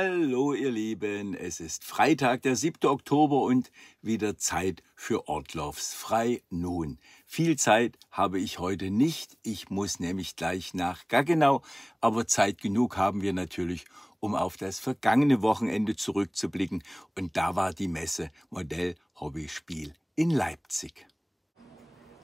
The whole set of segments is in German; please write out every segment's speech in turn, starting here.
Hallo ihr Lieben, es ist Freitag, der 7. Oktober und wieder Zeit für Ortloffs frei nun. Viel Zeit habe ich heute nicht, ich muss nämlich gleich nach Gaggenau, aber Zeit genug haben wir natürlich, um auf das vergangene Wochenende zurückzublicken und da war die Messe Modell Hobbyspiel in Leipzig.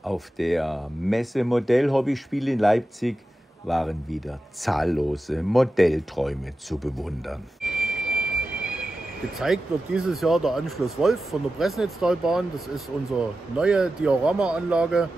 Auf der Messe Modell Hobbyspiel in Leipzig waren wieder zahllose Modellträume zu bewundern. Gezeigt wird dieses Jahr der Anschluss Wolf von der Pressnetztalbahn. Das ist unsere neue Dioramaanlage,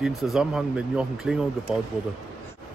die im Zusammenhang mit Jochen Klinger gebaut wurde.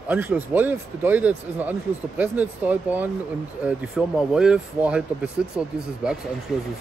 Anschluss Wolf bedeutet, es ist ein Anschluss der Pressnetztalbahn und äh, die Firma Wolf war halt der Besitzer dieses Werksanschlusses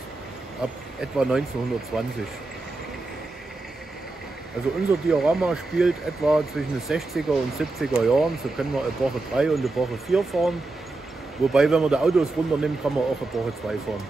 ab etwa 1920. Also unser Diorama spielt etwa zwischen den 60er und 70er Jahren. So können wir Epoche 3 und Epoche 4 fahren. Wobei, wenn man die Autos runternimmt, kann man auch Epoche 2 fahren.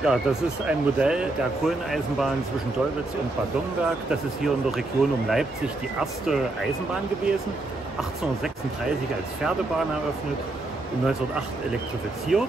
Ja, das ist ein Modell der Kohleneisenbahn zwischen Dolwitz und Bad Domberg. Das ist hier in der Region um Leipzig die erste Eisenbahn gewesen. 1836 als Pferdebahn eröffnet und 1908 elektrifiziert.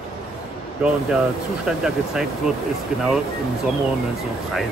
Ja, und der Zustand, der gezeigt wird, ist genau im Sommer 1930.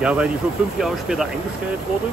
Ja, weil die schon fünf Jahre später eingestellt wurde.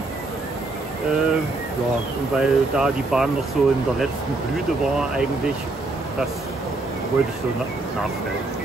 Äh, ja, und weil da die Bahn noch so in der letzten Blüte war eigentlich, das wollte ich so nachstellen.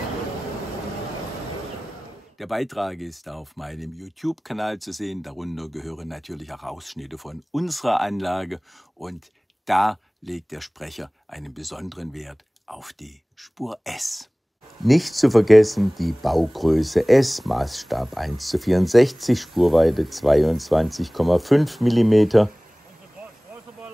Der Beitrag ist auf meinem YouTube-Kanal zu sehen. Darunter gehören natürlich auch Ausschnitte von unserer Anlage und da legt der Sprecher einen besonderen Wert auf die Spur S. Nicht zu vergessen die Baugröße S, Maßstab 1 zu 64, Spurweite 22,5 mm.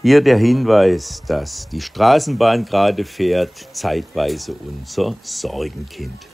Hier der Hinweis, dass die Straßenbahn gerade fährt, zeitweise unser Sorgenkind.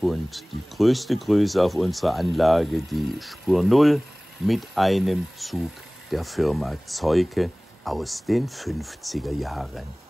Und die größte Größe auf unserer Anlage, die Spur 0 mit einem Zug der Firma Zeuke aus den 50er Jahren.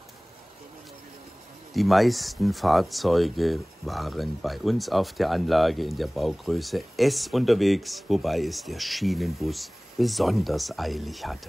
Die meisten Fahrzeuge waren bei uns auf der Anlage in der Baugröße S unterwegs, wobei es der Schienenbus besonders eilig hatte.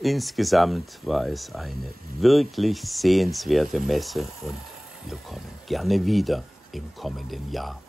Insgesamt war es eine wirklich sehenswerte Messe und wir kommen gerne wieder im kommenden Jahr.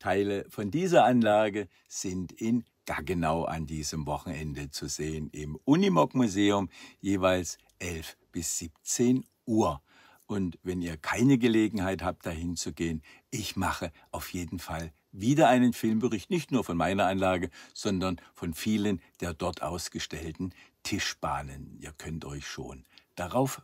Teile von dieser Anlage sind in Gaggenau an diesem Wochenende zu sehen im Unimog Museum jeweils 11 bis 17 Uhr. Und wenn ihr keine Gelegenheit habt, dahin zu gehen, ich mache auf jeden Fall wieder einen Filmbericht, nicht nur von meiner Anlage, sondern von vielen der dort ausgestellten Tischbahnen. Ihr könnt euch schon darauf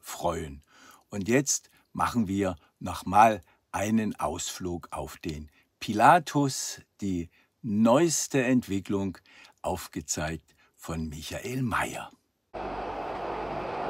freuen. Und jetzt machen wir nochmal einen Ausflug auf den Pilatus, die neueste Entwicklung, aufgezeigt von Michael Mayer.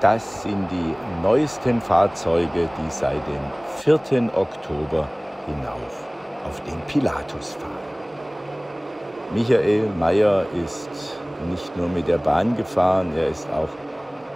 Das sind die neuesten Fahrzeuge, die seit dem 4. Oktober hinauf auf den Pilatus fahren. Michael Mayer ist nicht nur mit der Bahn gefahren, er ist auch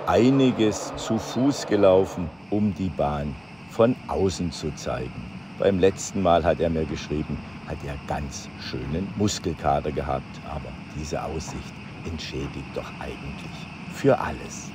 einiges zu Fuß gelaufen, um die Bahn von außen zu zeigen. Beim letzten Mal hat er mir geschrieben, hat er ganz schönen Muskelkater gehabt, aber diese Aussicht entschädigt doch eigentlich für alles.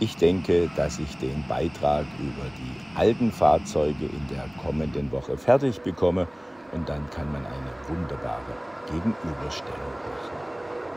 Ich denke, dass ich den Beitrag über die alten Fahrzeuge in der kommenden Woche fertig bekomme und dann kann man eine wunderbare Gegenüberstellung machen.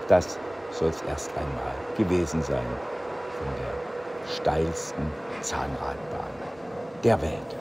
Das soll es erst einmal gewesen sein von der steilsten Zahnradbahn der Welt.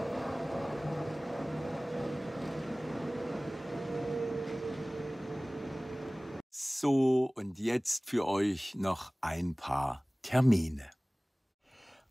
So, und jetzt für euch noch ein paar Termine.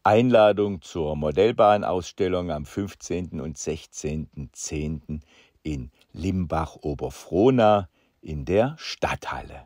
Einladung zur Modellbahnausstellung am 15. und 16.10. in Limbach-Oberfrohna in der Stadthalle.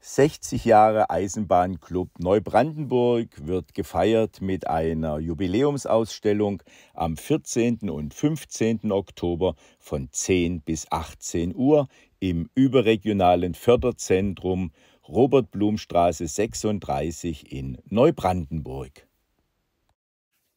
60 Jahre Eisenbahnclub Neubrandenburg wird gefeiert mit einer Jubiläumsausstellung am 14. und 15. Oktober von 10 bis 18 Uhr im überregionalen Förderzentrum Robert-Blum-Straße 36 in Neubrandenburg.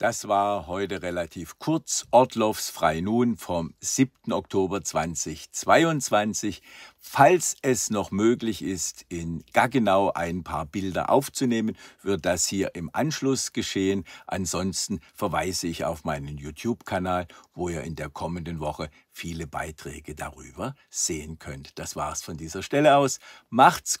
Das war heute relativ kurz. Ortloffs frei nun vom 7. Oktober 2022. Falls es noch möglich ist, in Gaggenau ein paar Bilder aufzunehmen, wird das hier im Anschluss geschehen. Ansonsten verweise ich auf meinen YouTube-Kanal, wo ihr in der kommenden Woche viele Beiträge darüber sehen könnt. Das war's von dieser Stelle aus. Macht's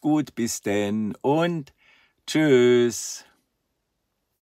gut, bis denn und tschüss.